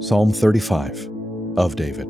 Psalm 35 of David.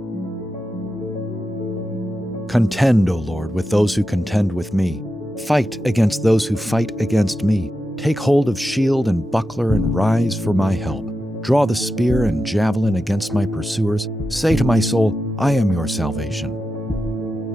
Contend, O Lord, with those who contend with me. Fight against those who fight against me. Take hold of shield and buckler and rise for my help. Draw the spear and javelin against my pursuers. Say to my soul, I am your salvation.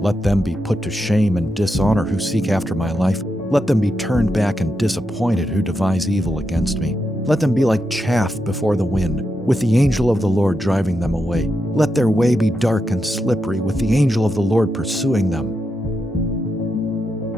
Let them be put to shame and dishonor who seek after my life. Let them be turned back and disappointed who devise evil against me. Let them be like chaff before the wind, with the angel of the Lord driving them away. Let their way be dark and slippery, with the angel of the Lord pursuing them.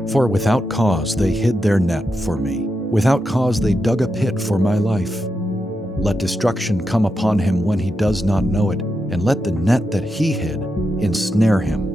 For without cause they hid their net for me. Without cause they dug a pit for my life. Let destruction come upon him when he does not know it, and let the net that he hid ensnare him.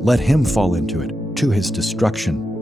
Let him fall into it, to his destruction.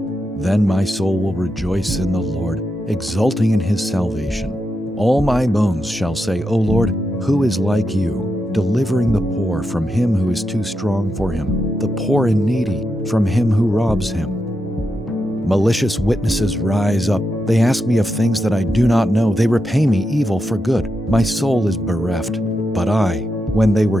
Then my soul will rejoice in the Lord exulting in his salvation. All my bones shall say, O Lord, who is like you, delivering the poor from him who is too strong for him, the poor and needy from him who robs him. Malicious witnesses rise up. They ask me of things that I do not know. They repay me evil for good. My soul is bereft. But I, when they were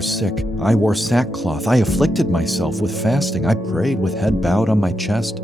sick, I wore sackcloth. I afflicted myself with fasting. I prayed with head bowed on my chest.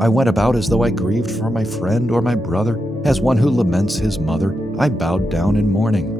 I went about as though I grieved for my friend or my brother, as one who laments his mother. I bowed down in mourning.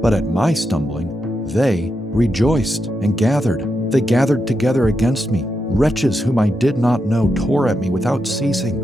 But at my stumbling, they rejoiced and gathered. They gathered together against me. Wretches whom I did not know tore at me without ceasing.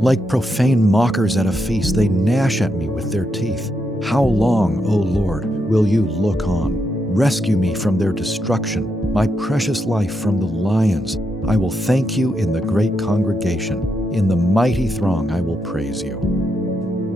Like profane mockers at a feast, they gnash at me with their teeth. How long, O Lord, will you look on? Rescue me from their destruction, my precious life from the lions I will thank you in the great congregation. In the mighty throng, I will praise you.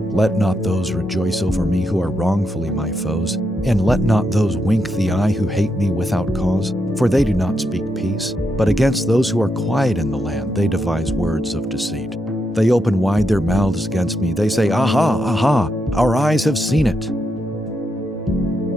Let not those rejoice over me who are wrongfully my foes, and let not those wink the eye who hate me without cause, for they do not speak peace. But against those who are quiet in the land, they devise words of deceit. They open wide their mouths against me. They say, Aha, aha, our eyes have seen it.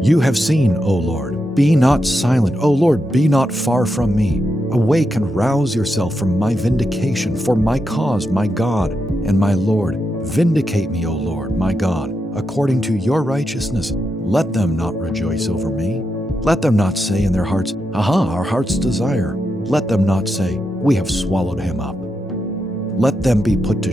You have seen, O Lord. Be not silent. O Lord, be not far from me. Awake and rouse yourself from my vindication, for my cause, my God and my Lord. Vindicate me, O Lord, my God, according to your righteousness. Let them not rejoice over me. Let them not say in their hearts, Aha, our heart's desire. Let them not say, We have swallowed him up. Let them be put to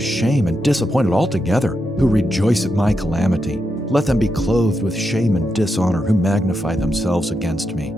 shame and disappointed altogether who rejoice at my calamity. Let them be clothed with shame and dishonor who magnify themselves against me.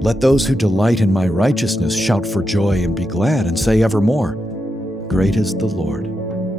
Let those who delight in my righteousness shout for joy and be glad and say evermore, Great is the Lord,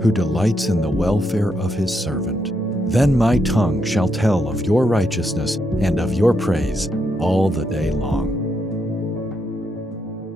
who delights in the welfare of his servant. Then my tongue shall tell of your righteousness and of your praise all the day long.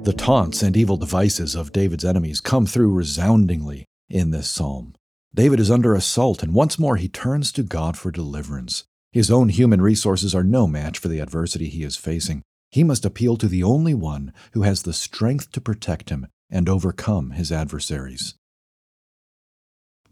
The taunts and evil devices of David's enemies come through resoundingly in this psalm. David is under assault, and once more he turns to God for deliverance. His own human resources are no match for the adversity he is facing. He must appeal to the only one who has the strength to protect him and overcome his adversaries.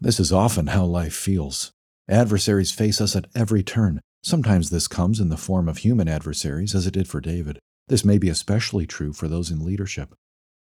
This is often how life feels. Adversaries face us at every turn. Sometimes this comes in the form of human adversaries, as it did for David. This may be especially true for those in leadership.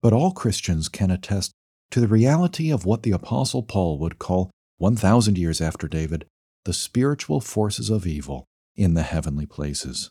But all Christians can attest to the reality of what the Apostle Paul would call, 1,000 years after David, the spiritual forces of evil in the heavenly places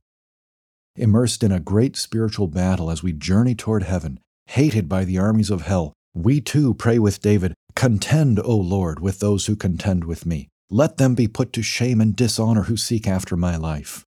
immersed in a great spiritual battle as we journey toward heaven, hated by the armies of hell, we too pray with David, Contend, O Lord, with those who contend with me. Let them be put to shame and dishonor who seek after my life.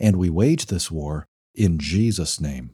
And we wage this war in Jesus' name.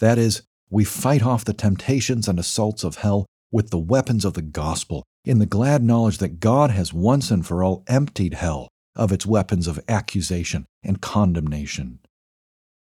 That is, we fight off the temptations and assaults of hell with the weapons of the gospel, in the glad knowledge that God has once and for all emptied hell of its weapons of accusation and condemnation.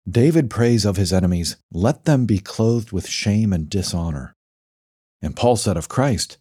David prays of his enemies, Let them be clothed with shame and dishonor. And Paul said of Christ,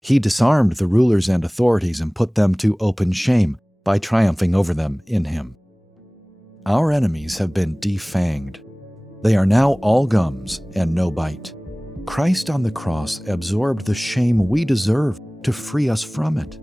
He disarmed the rulers and authorities and put them to open shame by triumphing over them in him. Our enemies have been defanged. They are now all gums and no bite. Christ on the cross absorbed the shame we deserve to free us from it.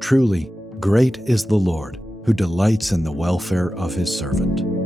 Truly, great is the Lord who delights in the welfare of his servant.